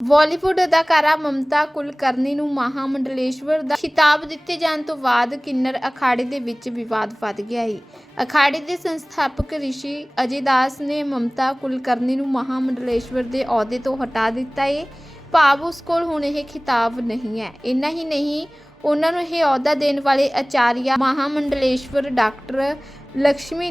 ਬਾਲੀਵੁੱਡ ਅਦਾਕਾਰਾ ਮਮਤਾ ਕੁਲਕਰਨੀ ਨੂੰ ਮਹਾਮੰਡਲੇਸ਼ਵਰ ਦਾ ਖਿਤਾਬ ਦਿੱਤੇ ਜਾਣ ਤੋਂ ਬਾਅਦ ਕਿੰਨਰ ਅਖਾੜੇ ਦੇ ਵਿੱਚ ਵਿਵਾਦ ਵੱਧ ਗਿਆ ਹੈ ਅਖਾੜੇ ਦੇ ਸੰਸਥਾਪਕ ਰਿਸ਼ੀ ਅਜੇ ਦਾਸ ਨੇ ਮਮਤਾ ਕੁਲਕਰਨੀ ਨੂੰ ਮਹਾਮੰਡਲੇਸ਼ਵਰ ਦੇ ਅਹੁਦੇ ਤੋਂ ਹਟਾ ਦਿੱਤਾ ਹੈ ਭਾਵ ਉਸ ਕੋਲ ਹੁਣ ਇਹ ਖਿਤਾਬ ਨਹੀਂ ਹੈ। ਇੰਨਾ ਹੀ ਨਹੀਂ ਉਹਨਾਂ ਨੂੰ ਇਹ ਅਹੁਦਾ ਦੇਣ ਵਾਲੇ ਆਚਾਰੀਆ ਮਹਾਮੰਡਲੇਸ਼ਵਰ ਡਾਕਟਰ ਲక్ష్ਮੀ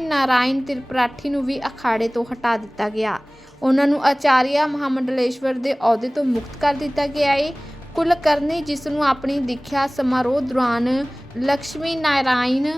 ਨਾਰਾਇਣ ਤ੍ਰਿਪਾਠੀ ਨੂੰ ਵੀ ਅਖਾੜੇ ਤੋਂ ਹਟਾ ਦਿੱਤਾ ਗਿਆ। ਉਹਨਾਂ ਨੂੰ ਆਚਾਰੀਆ ਮਹਾਮੰਡਲੇਸ਼ਵਰ ਦੇ ਅਹੁਦੇ ਤੋਂ ਮੁਕਤ ਕਰ ਦਿੱਤਾ ਗਿਆ ਹੈ ਕੁਲਕਰਨੀ, ਜਿਸ ਨੂੰ ਆਪਣੀ ਦੀਖਿਆ ਸਮਾਰੋਹ ਦੌਰਾਨ ਲక్ష్ਮੀ ਨਾਰਾਇਣ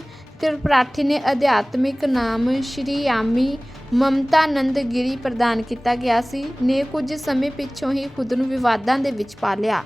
ਤ੍ਰਿਪਾਠੀ ਨੇ ਅਧਿਆਤਮਿਕ ਨਾਮ ਸ਼੍ਰੀ ਆਮੀ ਮਮਤਾਨੰਦ ਗਿਰੀ ਪ੍ਰਦਾਨ ਕੀਤਾ ਗਿਆ ਸੀ, ਨੇ ਕੁਝ ਸਮੇਂ ਪਿੱਛੋਂ ਹੀ ਖੁਦ ਨੂੰ ਵਿਵਾਦਾਂ ਦੇ ਵਿੱਚ ਪਾ ਲਿਆ।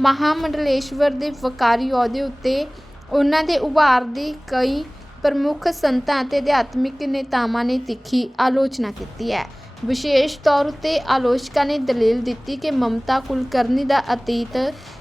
ਮਹਾਮੰਡਲੇਸ਼ਵਰ ਦੇ ਵਕਾਰੀ ਅਹੁਦੇ ਉੱਤੇ ਉਹਨਾਂ ਦੇ ਉਭਾਰ ਦੀ ਕਈ ਪ੍ਰਮੁੱਖ ਸੰਤਾਂ ਅਤੇ ਅਧਿਆਤਮਿਕ ਨੇਤਾਵਾਂ ਨੇ ਤਿੱਖੀ ਆਲੋਚਨਾ ਕੀਤੀ ਹੈ। ਵਿਸ਼ੇਸ਼ ਤੌਰ ਉੱਤੇ ਆਲੋਚਕਾਂ ਨੇ ਦਲੀਲ ਦਿੱਤੀ ਕਿ ਮਮਤਾ ਕੁਲਕਰਨੀ ਦਾ ਅਤੀਤ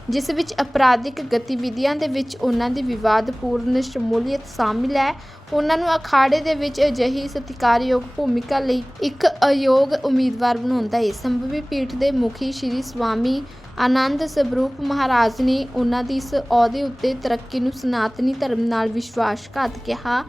ਜਿਸ ਵਿੱਚ ਅਪਰਾਧਿਕ ਗਤੀਵਿਧੀਆਂ ਦੇ ਵਿੱਚ ਉਹਨਾਂ ਦੀ ਵਿਵਾਦਪੂਰਨ ਸ਼ਮੂਲੀਅਤ ਸ਼ਾਮਿਲ ਹੈ। ਉਹਨਾਂ ਨੂੰ ਅਖਾੜੇ ਦੇ ਵਿੱਚ ਅਜਿਹੀ ਸਤਿਕਾਰਯੋਗ ਭੂਮਿਕਾ ਲਈ ਇੱਕ ਅਯੋਗ ਉਮੀਦਵਾਰ ਬਣਾਉਂਦਾ ਹੈ ਸੰਭਵੀ ਪੀਠ ਦੇ ਮੁਖੀ ਸ਼੍ਰੀ ਸਵਾਮੀ ਆਨੰਦ ਸਵਰੂਪ ਮਹਾਰਾਜ ਨੇ ਉਹਨਾਂ ਦੀ ਇਸ ਅਹੁਦੇ ਉੱਤੇ ਤਰੱਕੀ ਨੂੰ ਸਨਾਤਨੀ ਧਰਮ ਨਾਲ ਵਿਸ਼ਵਾਸਘਾਤ ਕਿਹਾ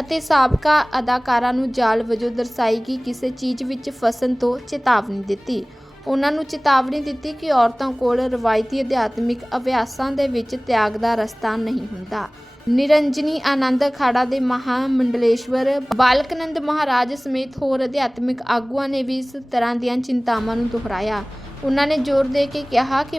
ਅਤੇ ਸਾਬਕਾ ਅਦਾਕਾਰਾਂ ਨੂੰ ਜਾਲ ਵਜੋਂ ਦਰਸਾਈ ਗਈ ਕਿਸੇ ਚੀਜ਼ ਵਿੱਚ ਫਸਣ ਤੋਂ ਚੇਤਾਵਨੀ ਦਿੱਤੀ। ਉਹਨਾਂ ਨੂੰ ਚੇਤਾਵਨੀ ਦਿੱਤੀ ਕਿ ਔਰਤਾਂ ਕੋਲ ਰਵਾਇਤੀ ਅਧਿਆਤਮਿਕ ਅਭਿਆਸਾਂ ਦੇ ਵਿੱਚ ਤਿਆਗ ਦਾ ਰਸਤਾ ਨਹੀਂ ਹੁੰਦਾ। ਨਿਰੰਜਨੀ ਆਨੰਦ ਅਖਾੜਾ ਦੇ ਮਹਾਮੰਡਲੇਸ਼ਵਰ ਬਾਲਕਨੰਦ ਮਹਾਰਾਜ ਸਮੇਤ ਹੋਰ ਅਧਿਆਤਮਿਕ ਆਗੂਆਂ ਨੇ ਵੀ ਇਸ ਤਰ੍ਹਾਂ ਦੀਆਂ ਚਿੰਤਾਵਾਂ ਨੂੰ ਦੁਹਰਾਇਆ। ਉਹਨਾਂ ਨੇ ਜ਼ੋਰ ਦੇ ਕੇ ਕਿਹਾ ਕਿ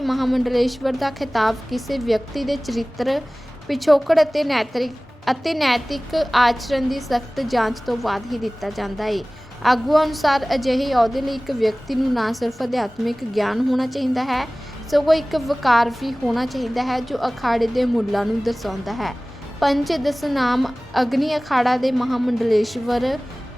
ਮਹਾਮੰਡਲੇਸ਼ਵਰ ਦਾ ਖਿਤਾਬ ਕਿਸੇ ਵਿਅਕਤੀ ਦੇ ਚਰਿੱਤਰ, ਪਿਛੋਕੜ ਅਤੇ ਨੈਤਿਕ ਅਤੇ ਨੈਤਿਕ ਆਚਰਣ ਦੀ ਸਖਤ ਜਾਂਚ ਤੋਂ ਬਾਅਦ ਹੀ ਦਿੱਤਾ ਜਾਂਦਾ ਹੈ ਆਗੂਆਂ ਅਨੁਸਾਰ ਅਜਿਹੇ ਅਹੁਦੇ ਲਈ ਇੱਕ ਵਿਅਕਤੀ ਨੂੰ ਨਾ ਸਿਰਫ ਅਧਿਆਤਮਿਕ ਗਿਆਨ ਹੋਣਾ ਚਾਹੀਦਾ ਹੈ, ਸਗੋਂ ਇੱਕ ਵਕਾਰ ਵੀ ਹੋਣਾ ਚਾਹੀਦਾ ਹੈ ਜੋ ਅਖਾੜੇ ਦੇ ਮੁੱਲਾਂ ਨੂੰ ਦਰਸਾਉਂਦਾ ਹੈ। ਪੰਜ ਦਸਨਾਮ ਅਗਨੀ ਅਖਾੜਾ ਦੇ ਮਹਾਮੰਡਲੇਸ਼ਵਰ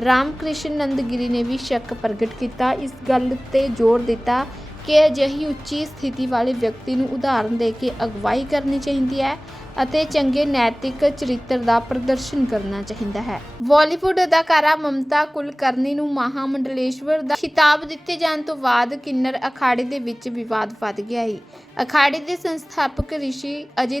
ਰਾਮਕ੍ਰਿਸ਼ਨ ਨੰਦਗਿਰੀ ਨੇ ਵੀ ਸ਼ੱਕ ਪ੍ਰਗਟ ਕੀਤਾ। ਇਸ ਗੱਲ ਤੇ ਜ਼ੋਰ ਦਿੱਤਾ ਕਿ ਅਜਿਹੀ ਉੱਚੀ ਸਥਿਤੀ ਵਾਲੇ ਵਿਅਕਤੀ ਨੂੰ ਉਦਾਹਰਨ ਦੇ ਕੇ ਅਗਵਾਈ ਕਰਨੀ ਚਾਹੀਦੀ ਹੈ ਅਤੇ ਚੰਗੇ ਨੈਤਿਕ ਚਰਿੱਤਰ ਦਾ ਪ੍ਰਦਰਸ਼ਨ ਕਰਨਾ ਚਾਹੀਦਾ ਹੈ। ਬਾਲੀਵੁੱਡ ਅਦਾਕਾਰਾ ਮਮਤਾ ਕੁਲਕਰਨੀ ਨੂੰ ਮਹਾਮੰਡਲੇਸ਼ਵਰ ਦਾ ਖਿਤਾਬ ਦਿੱਤੇ ਜਾਣ ਤੋਂ ਬਾਅਦ ਕਿੰਨਰ ਅਖਾੜੇ ਦੇ ਵਿੱਚ ਵਿਵਾਦ ਵੱਧ ਗਿਆ ਹੈ ਅਖਾੜੇ ਦੇ ਸੰਸਥਾਪਕ ਰਿਸ਼ੀ ਅਜੇ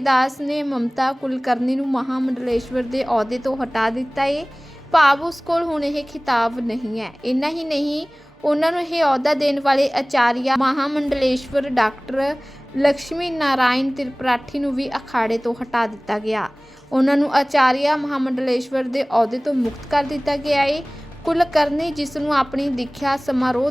ਦਾਸ ਨੇ ਮਮਤਾ ਕੁਲਕਰਨੀ ਨੂੰ ਮਹਾਮੰਡਲੇਸ਼ਵਰ ਦੇ ਅਹੁਦੇ ਤੋਂ ਹਟਾ ਦਿੱਤਾ ਹੈ ਭਾਵ ਉਸ ਕੋਲ ਹੁਣ ਇਹ ਖਿਤਾਬ ਨਹੀਂ ਹੈ। ਇੰਨਾ ਹੀ ਨਹੀਂ ਉਹਨਾਂ ਨੂੰ ਇਹ ਅਹੁਦਾ ਦੇਣ ਵਾਲੇ ਆਚਾਰੀਆ ਮਹਾਮੰਡਲੇਸ਼ਵਰ ਡਾਕਟਰ ਲక్ష్ਮੀ ਨਾਰਾਇਣ ਤ੍ਰਿਪਾਠੀ ਨੂੰ ਵੀ ਅਖਾੜੇ ਤੋਂ ਹਟਾ ਦਿੱਤਾ ਗਿਆ। ਉਹਨਾਂ ਨੂੰ ਆਚਾਰੀਆ ਮਹਾਮੰਡਲੇਸ਼ਵਰ ਦੇ ਅਹੁਦੇ ਤੋਂ ਮੁਕਤ ਕਰ ਦਿੱਤਾ ਗਿਆ ਹੈ ਕੁਲਕਰਨੀ ਜਿਸ ਨੂੰ ਆਪਣੀ ਦੀਖਿਆ ਸਮਾਰੋਹ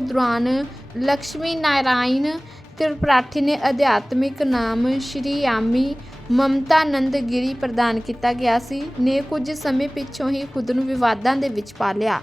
ਦੌਰਾਨ ਲక్ష్ਮੀ ਨਾਰਾਇਣ ਤ੍ਰਿਪਾਠੀ ਨੇ ਅਧਿਆਤਮਿਕ ਨਾਮ ਸ਼੍ਰੀ ਆਮੀ ਮਮਤਾਨੰਦ ਗਿਰੀ ਪ੍ਰਦਾਨ ਕੀਤਾ ਗਿਆ ਸੀ। ਨੇ ਕੁਝ ਸਮੇਂ ਪਿੱਛੋਂ ਹੀ ਖੁਦ ਨੂੰ ਵਿਵਾਦਾਂ ਦੇ ਵਿੱਚ ਪਾ ਲਿਆ।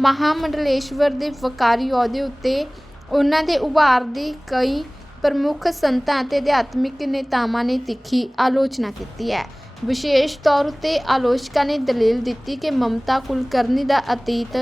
ਮਹਾਮੰਡਲੇਸ਼ਵਰ ਦੇ ਵਕਾਰੀ ਅਹੁਦੇ ਉੱਤੇ ਉਹਨਾਂ ਦੇ ਉਭਾਰ ਦੀ ਕਈ ਪ੍ਰਮੁੱਖ ਸੰਤਾਂ ਅਤੇ ਅਧਿਆਤਮਿਕ ਨੇਤਾਵਾਂ ਨੇ ਤਿੱਖੀ ਆਲੋਚਨਾ ਕੀਤੀ ਹੈ। ਵਿਸ਼ੇਸ਼ ਤੌਰ ਉੱਤੇ ਆਲੋਚਕਾਂ ਨੇ ਦਲੀਲ ਦਿੱਤੀ ਕਿ ਮਮਤਾ ਕੁਲਕਰਨੀ ਦਾ ਅਤੀਤ,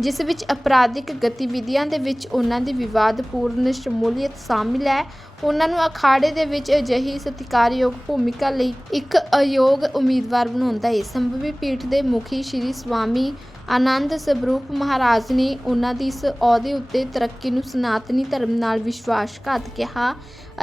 ਜਿਸ ਵਿੱਚ ਅਪਰਾਧਿਕ ਗਤੀਵਿਧੀਆਂ ਦੇ ਵਿੱਚ ਉਹਨਾਂ ਦੀ ਵਿਵਾਦਪੂਰਨ ਸ਼ਮੂਲੀਅਤ ਸ਼ਾਮਿਲ ਹੈ, ਉਹਨਾਂ ਨੂੰ ਅਖਾੜੇ ਦੇ ਵਿੱਚ ਅਜਿਹੀ ਸਤਿਕਾਰਯੋਗ ਭੂਮਿਕਾ ਲਈ ਇੱਕ ਅਯੋਗ ਉਮੀਦਵਾਰ ਬਣਾਉਂਦਾ ਹੈ ਸੰਭਵੀ ਪੀਠ ਦੇ ਮੁਖੀ ਸ਼੍ਰੀ ਸਵਾਮੀ ਆਨੰਦ ਸਵਰੂਪ ਮਹਾਰਾਜ ਨੇ ਉਹਨਾਂ ਦੀ ਇਸ ਅਹੁਦੇ ਉੱਤੇ ਤਰੱਕੀ ਨੂੰ ਸਨਾਤਨੀ ਧਰਮ ਨਾਲ ਵਿਸ਼ਵਾਸਘਾਤ ਕਿਹਾ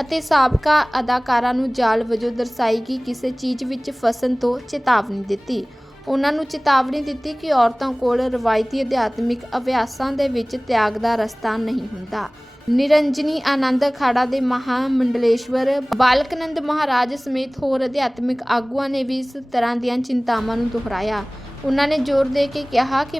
ਅਤੇ ਸਾਬਕਾ ਅਦਾਕਾਰਾਂ ਨੂੰ ਜਾਲ ਵਜੋਂ ਦਰਸਾਈ ਗਈ ਕਿਸੇ ਚੀਜ਼ ਵਿੱਚ ਫਸਣ ਤੋਂ ਚੇਤਾਵਨੀ ਦਿੱਤੀ। ਉਹਨਾਂ ਨੂੰ ਚੇਤਾਵਨੀ ਦਿੱਤੀ ਕਿ ਔਰਤਾਂ ਕੋਲ ਰਵਾਇਤੀ ਅਧਿਆਤਮਿਕ ਅਭਿਆਸਾਂ ਦੇ ਵਿੱਚ ਤਿਆਗ ਦਾ ਰਸਤਾ ਨਹੀਂ ਹੁੰਦਾ। ਨਿਰੰਜਨੀ ਆਨੰਦ ਅਖਾੜਾ ਦੇ ਮਹਾਮੰਡਲੇਸ਼ਵਰ ਬਾਲਕਨੰਦ ਮਹਾਰਾਜ ਸਮੇਤ ਹੋਰ ਅਧਿਆਤਮਿਕ ਆਗੂਆਂ ਨੇ ਵੀ ਇਸ ਤਰ੍ਹਾਂ ਦੀਆਂ ਚਿੰਤਾਵਾਂ ਨੂੰ ਦੁਹਰਾਇਆ। ਉਹਨਾਂ ਨੇ ਜ਼ੋਰ ਦੇ ਕੇ ਕਿਹਾ ਕਿ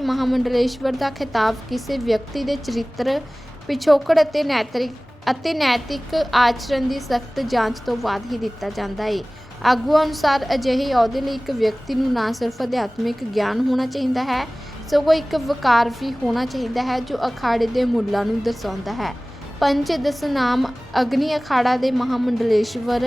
ਮਹਾਮੰਡਲੇਸ਼ਵਰ ਦਾ ਖਿਤਾਬ ਕਿਸੇ ਵਿਅਕਤੀ ਦੇ ਚਰਿੱਤਰ, ਪਿਛੋਕੜ ਅਤੇ ਨੈਤਿਕ ਅਤੇ ਨੈਤਿਕ ਆਚਰਣ ਦੀ ਸਖਤ ਜਾਂਚ ਤੋਂ ਬਾਅਦ ਹੀ ਦਿੱਤਾ ਜਾਂਦਾ ਹੈ ਆਗੂਆਂ ਅਨੁਸਾਰ ਅਜਿਹੇ ਅਹੁਦੇ ਲਈ ਇੱਕ ਵਿਅਕਤੀ ਨੂੰ ਨਾ ਸਿਰਫ ਅਧਿਆਤਮਿਕ ਗਿਆਨ ਹੋਣਾ ਚਾਹੀਦਾ ਹੈ, ਸਗੋਂ ਇੱਕ ਵਕਾਰ ਵੀ ਹੋਣਾ ਚਾਹੀਦਾ ਹੈ ਜੋ ਅਖਾੜੇ ਦੇ ਮੁੱਲਾਂ ਨੂੰ ਦਰਸਾਉਂਦਾ ਹੈ। ਪੰਜ ਦਸਨਾਮ ਅਗਨੀ ਅਖਾੜਾ ਦੇ ਮਹਾਮੰਡਲੇਸ਼ਵਰ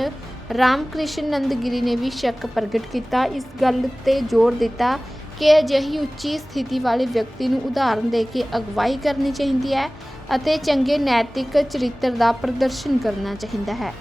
ਰਾਮਕ੍ਰਿਸ਼ਨ ਨੰਦਗਿਰੀ ਨੇ ਵੀ ਸ਼ੱਕ ਪ੍ਰਗਟ ਕੀਤਾ। ਇਸ ਗੱਲ ਤੇ ਜ਼ੋਰ ਦਿੱਤਾ ਕਿ ਅਜਿਹੀ ਉੱਚੀ ਸਥਿਤੀ ਵਾਲੇ ਵਿਅਕਤੀ ਨੂੰ ਉਦਾਹਰਨ ਦੇ ਕੇ ਅਗਵਾਈ ਕਰਨੀ ਚਾਹੀਦੀ ਹੈ ਅਤੇ ਚੰਗੇ ਨੈਤਿਕ ਚਰਿੱਤਰ ਦਾ ਪ੍ਰਦਰਸ਼ਨ ਕਰਨਾ ਚਾਹੀਦਾ ਹੈ।